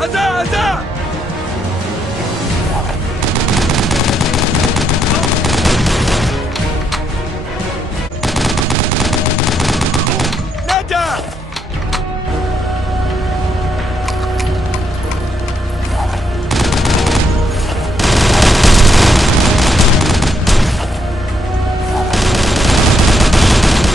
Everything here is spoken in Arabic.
هزاع هزاع